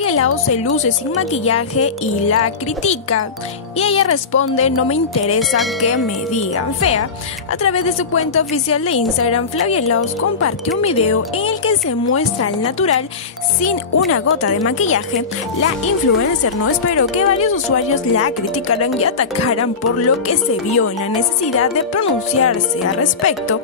Flavia Lao se luce sin maquillaje y la critica. Y ella responde, no me interesa que me digan fea. A través de su cuenta oficial de Instagram, Flavia Laos compartió un video en el que se muestra al natural sin una gota de maquillaje. La influencer no esperó que varios usuarios la criticaran y atacaran por lo que se vio en la necesidad de pronunciarse al respecto.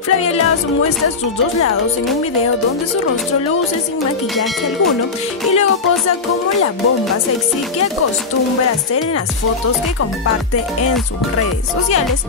Flavia Laos muestra sus dos lados en un video donde su rostro usa sin maquillaje alguno y luego posa como la bomba sexy que acostumbra hacer en las fotos que comparte en sus redes sociales.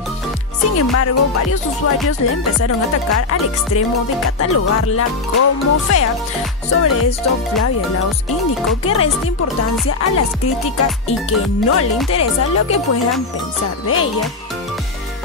Sin embargo, varios usuarios le empezaron a atacar al extremo de catalogarla como fea. Sobre esto, Flavia Laos indicó que resta importancia a las críticas y que no le interesa lo que puedan pensar de ella.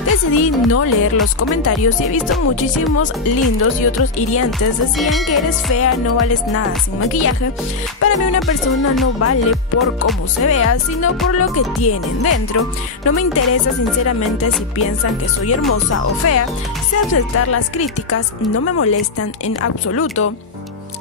Decidí no leer los comentarios y he visto muchísimos lindos y otros hirientes. Decían que eres fea, no vales nada sin maquillaje. Para mí una persona no vale por cómo se vea, sino por lo que tienen dentro. No me interesa sinceramente si piensan que soy hermosa o fea. Sé aceptar las críticas, no me molestan en absoluto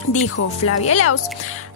dijo Flavia Laos.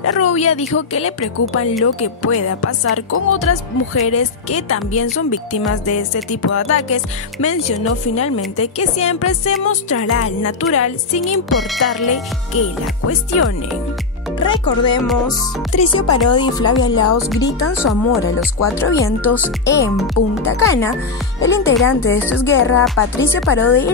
La rubia dijo que le preocupa lo que pueda pasar con otras mujeres que también son víctimas de este tipo de ataques. Mencionó finalmente que siempre se mostrará al natural sin importarle que la cuestionen. Recordemos, Tricio Parodi y Flavia Laos gritan su amor a los cuatro vientos en Punta Cana. El integrante de es Guerra, Patricio Parodi y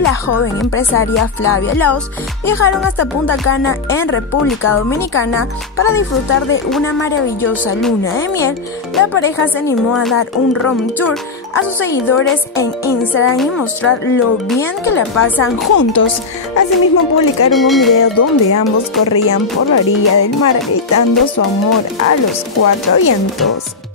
la joven empresaria Flavia Laos viajaron hasta Punta Cana en República Dominicana para disfrutar de una maravillosa luna de miel. La pareja se animó a dar un rom tour a sus seguidores en Instagram y mostrar lo bien que la pasan juntos. Asimismo publicaron un video donde ambos corrían por la orilla del mar gritando su amor a los cuatro vientos.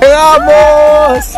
¡Vamos!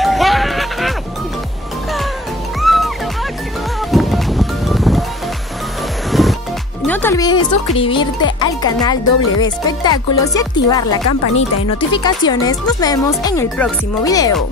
No te olvides de suscribirte al canal W Espectáculos y activar la campanita de notificaciones. Nos vemos en el próximo video.